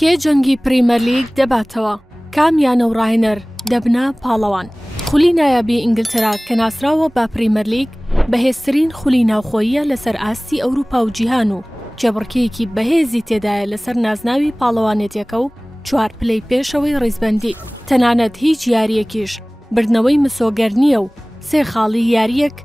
کێ جەنگی پریمەرلیگ دەباتەوە؟ کام یانە و ڕاهێنەر دەبنە پاڵەوان؟ خولی نایابی ئینگلتەرا کە ناسراوە بە پریمەرلیگ بەهێزترین خولی ناوخۆییە لەسەر ئاستی ئەوروپا و جیهان و کێبڕکێیەکی بەهێزی تێدایە لەسەر نازناوی پاڵەوانێتیەکە و چوار پلەی پێشەوەی ڕیزبەندی تەنانەت هیچ یارییەکیش بردنەوەی مسۆگەر نییە و سێ خاڵی یارییەک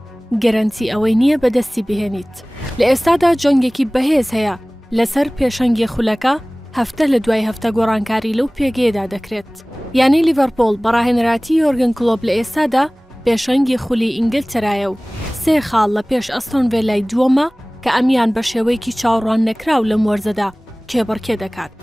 گەرەنتی ئەوەی نییە بەدەستی بهێنیت. لە ئێستادا جەنگێکی بەهێز هەیە لەسەر پێشەنگی خولەکە، هەفتە لە دوای هەفتە گۆڕانکاری لەو پێگەیەدا دەکرێت. یانەی لیڤەرپوڵ بە ڕاهێنەراتی یۆرگن کلۆپ لە ئێستادا پێشەنگی خولی ئینگلتەرایە و سێ خاڵ لە پێش ئەستۆن ڤێلای دووەمە کە ئەمیان بە شێوەیەکی چاوەڕواننەکراو لەم وەرزەدا کێبڕکێ دەکات.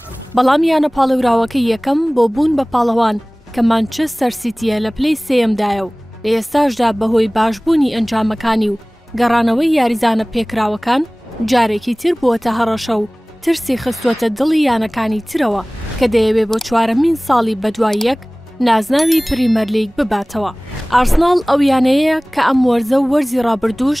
بەڵام یانە پاڵێوراوەکەی یەکەم بۆ بوون بە پاڵەوان کە مانچێستەر سیتییە لە پلەی سێیەمدایە و لە ئێستاشدا بەهۆی باشبوونی ئەنجامەکانی و گەڕانەوەی یاریزانە پێکراوەکان جارێکی تر بووەتە هەڕەشە و ترسی خستووەتە دڵی یانەکانی ترەوە کە دەیەوێ بۆ چوارەمین ساڵی بەدوای یەک نازناوی پریمەرلیگ بباتەوە. ئارسناڵ ئەو یانەیە کە ئەم وەرزە و وەرزی رابردووش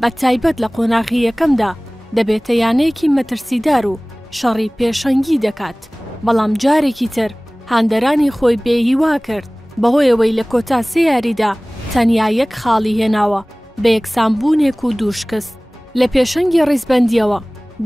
بە تایبەت لە قۆناغی یەکەمدا دەبێتە یانەیەکی مەترسیدار و شەڕی پێشەنگی دەکات، بەڵام جارێکی تر هاندەرانی خۆی بێهیوا کرد بەهۆیەوەی لە کۆتا سێ یاریدا تەنیا یەک خاڵی هێناوە. بە یەکسانبوونێک و دوو شکست لە پێشەنگی ڕیزبەندییەوە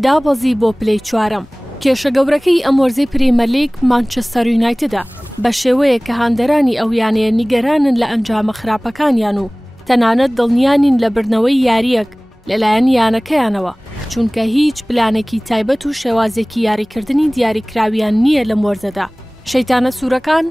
دابەزی بۆ پلەی چوارەم. کێشە گەورەکەی ئەم وەرزەی پریمەرلیگ مانچستەر یونایتدە، بەشێوەیەک کە هاندەرانی ئەو یانەیە نیگەرانن لە ئەنجامە خراپەکانیان و تەنانەت دڵنیا نین لە بردنەوەی یارییەک لەلایەن یانەکەیانەوە، چونکە هیچ پلانێکی تایبەت و شێوازێکی یاریکردنی دیاریکراویان نییە لەم وەرزەدا. شەیتانە سوورەکان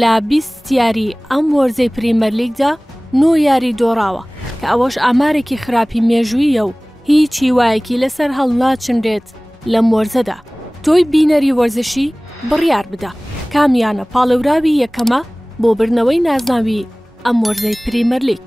لە بیست یاریی ئەم وەرزەی پریمەرلیگدا نۆ یاریی دۆڕاوە، کە ئەوەش ئامارێکی خراپی مێژووییە و هیچ هیوایەکی لەسەر هەڵناچنرێت لەم وەرزەدا. تۆی بینەری وەرزشی بڕیار بدە، کام یانە پاڵێوراوی یەکەمە بۆ بردنەوەی نازناوی ئەم وەرزەی پریمەرلیگ؟